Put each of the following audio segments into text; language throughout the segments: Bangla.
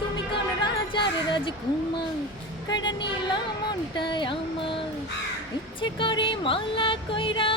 তুমি কোন রাজার রাজকুমার? কাটা নিলা মনটাই আমার। ইচ্ছে করে মালা কইরা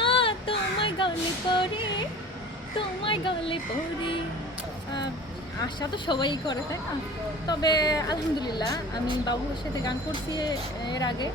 তোমায় গলে পরে, তোমায় গলে পরে। আশা তো সবাই করে, তাই না? তবে আলহামদুলিল্লাহ, আমি বাবুর সাথে গান করছি এর আগে।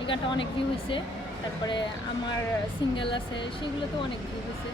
এই গানটা অনেক ভিউ হয়েছে তারপরে আমার সিঙ্গেল আছে সেগুলোতেও অনেক ভিউ হয়েছে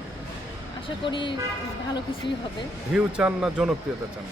আশা করি ভালো কিছুই হবে। ভিউ চান না, জনপ্রিয়তা চান।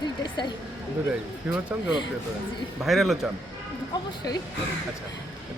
দুইটাই চাই। দুটাই ভিউ চান জনপ্রিয়তা ভাইরালও চান? অবশ্যই। আচ্ছা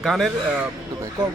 গানের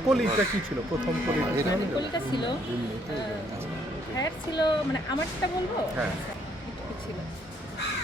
কলিটা কি ছিল? প্রথম কলি কলিটা ছিল হ্যাঁ ছিল মানে আমারটা বলব? হ্যাঁ। আচ্ছা, ছিল।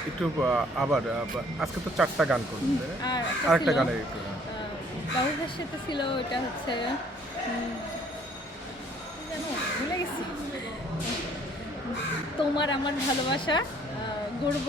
একটু আবার আজকে তো চারটা গান করবেন তাই না? আর আরেকটা গানের একটু। আহ, সাথে ছিল ওটা হচ্ছে জানো ভুলে গেছি। তোমার আমার ভালোবাসা গর্ব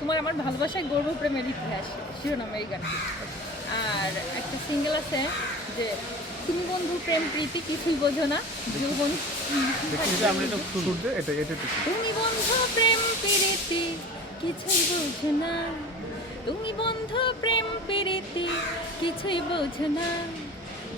তোমার আমার ভালোবাসায় গর্ব প্রেমের ইতিহাস শিরোনামে এই গানটি। আর একটা সিঙ্গেল আছে যে তুমি বন্ধু প্রেম প্রীতি কিছুই বোঝো না একটু তুমি বন্ধু প্রেম প্রীতি কিছুই বোঝো না তুমি বন্ধু প্রেম প্রীতি কিছুই বোঝো না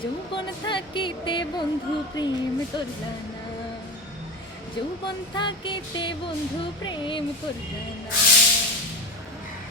যৌবন থাকিতে বন্ধু প্রেম করলা না যৌবন থাকিতে বন্ধু প্রেম করলা না।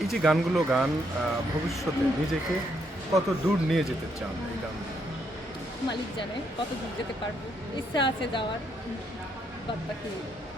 এই যে গানগুলো গান ভবিষ্যতে নিজেকে কত দূর নিয়ে যেতে চান এই গান? মালিক জানে কত দূর যেতে পারব। ইচ্ছা আছে যাওয়ার বাদ বাকি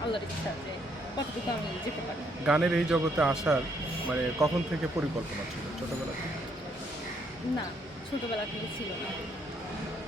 আল্লাহর ইচ্ছা আছে কতটুকু আমি যেতে পারব? গানের এই জগতে আসার মানে কখন থেকে পরিকল্পনা ছিল? ছোটবেলা থেকে? না ছোটবেলা থেকে ছিল না।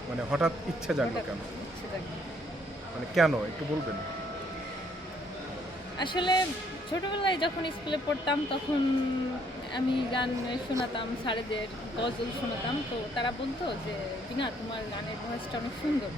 মানে হঠাৎ ইচ্ছা জাগলো কেন? মানে কেন? একটু বলবেন? আসলে ছোটবেলায় যখন স্কুলে পড়তাম, তখন আমি গান শোনাতাম, স্যারেদের গজল শোনাতাম। তো তারা বলতো যে বিনা তোমার গানের ভয়েসটা অনেক সুন্দর।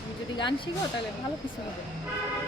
তুমি যদি গান শিখো, তাহলে ভালো কিছু হবে।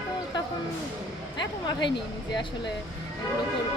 তো তখন এখন মাথায় নিই যে আসলে এগুলো করব।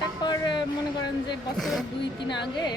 তারপর মনে করেন যে বছর দুই, তিন আগে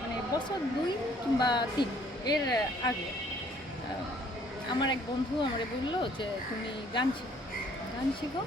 মানে বছর দুই কিংবা তিন এর আগে আমার এক বন্ধু আমারে বলল যে, তুমি গান শিখো। গান শিখো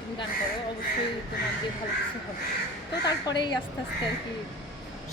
তুমি গান করো অবশ্যই তোমার যে ভালো কিছু হবে। তো তারপরেই আস্তে আস্তে আর কি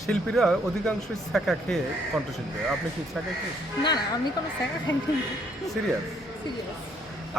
শিল্পীরা অধিকাংশই ছ্যাঁকা খেয়ে কণ্ঠশিল্পী আপনি কি ছ্যাঁকা খেয়ে? না না আমি কোনো শেখা খাইনি সিরিয়াস? সিরিয়াস।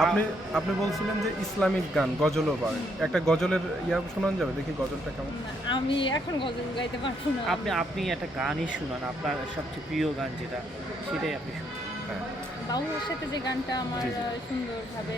আপনি আপনি বলছিলেন যে ইসলামিক গান গজলও পারেন। একটা গজলের ইয়া শোনান যাবে? দেখি গজলটা কেমন। আমি এখন গজল গাইতে পারব না। আপনি আপনি একটা গানই শুনান। আপনার সবচেয়ে প্রিয় গান যেটা সেটাই আপনি শুনুন। হ্যাঁ। বাবুর সাথে যে গানটা আমার সুন্দরভাবে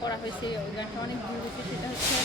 করা হয়েছে ওই গানটা অনেক দূর হয়েছে সেটা হচ্ছে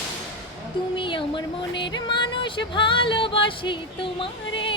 তুমি আমার মনের মানুষ ভালোবাসি তোমারে।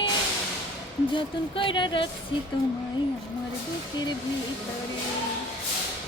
যতন কইরা রাখছি তোমায় আমার বুকের ভিতরে।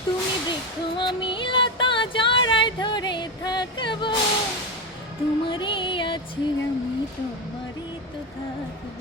তুমি দেখো আমি লতা জড়াই ধরে থাকব। তোমারে আছি আমি তোমারই তো থাকব।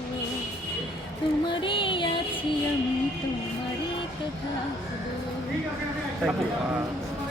তোমারই আছি আমি তোমারই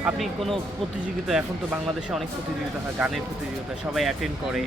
আপনি কোনো প্রতিযোগিতা এখন তো বাংলাদেশে অনেক প্রতিযোগিতা হয় গানের প্রতিযোগিতা সবাই অ্যাটেন্ড করে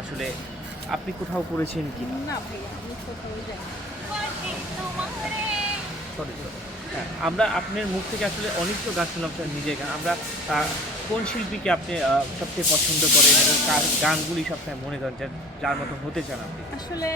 আসলে আপনি কোথাও করেছেন কি না? না ভাই আমি কোথাও যাই সরি হ্যাঁ, আমরা আপনার মুখ থেকে আসলে অনেক তো গান শুনলাম স্যার নিজের গান আমরা কোন শিল্পীকে আপনি সবচেয়ে পছন্দ করেন এবং কার গানগুলি সবসময় মনে করেন যে যার মতো হতে চান আপনি? আসলে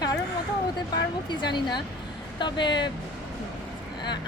কারোর মতো হতে পারব কি জানি না তবে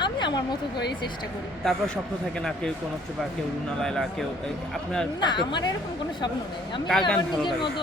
আমি আমার মতো করেই চেষ্টা করি। তারপর স্বপ্ন থাকে না কেউ কোন বা কেউ রুনা লাইলা কেউ আপনার না আমার এরকম কোনো স্বপ্ন নেই। আমি গান আমার ভালো নিজের লাগে? মতো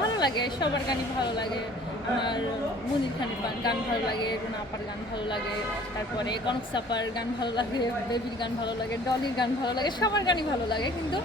ভালো লাগে সবার গানই ভালো লাগে। আমার মনির খানের গান- ভালো লাগে রুনা আপার গান ভালো লাগে তারপরে কনক সাপার গান ভালো লাগে বেবির গান ভালো লাগে ডলির গান ভালো লাগে সবার গানই ভালো লাগে। কিন্তু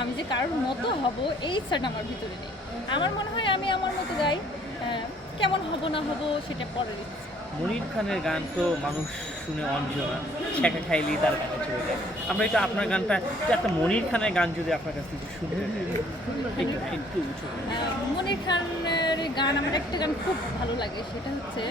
আমি যে কারোর মতো হব এই ইচ্ছাটা আমার ভিতরে নেই। আমার মনে হয় আমি আমার মতো গাই। কেমন হব না হব সেটা পরের ইচ্ছা। মনির খানের গান তো মানুষ শুনে অঞ্জনা শেখা খাইলেই তার গানে চলে যায়। আমরা একটু আপনার গানটা, একটা মনির খানের গান যদি আপনার কাছ থেকে শুনতে। একটু একটু উঁচু মনির খানের গান, আমার একটা গান খুব ভালো লাগে, সেটা হচ্ছে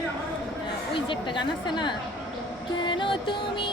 ওই যে একটা গান আছে না, কেন তুমি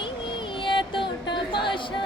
এতটা পাশা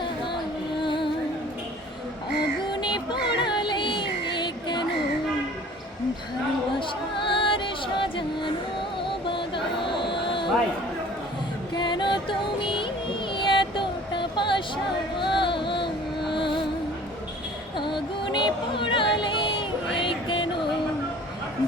কেন তুমি এতটা পাশা আগুনে পোড়ালে কেন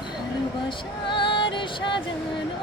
ভালোবাসার সাজানো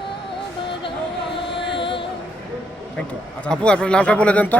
আপু আপনার নামটা আচ্ছা, বলে দেন তো।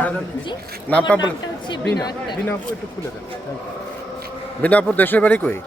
নামটা বলে বিনা বিনা আপু একটু খুলে দেন। বিনা দেশের বাড়ি কই?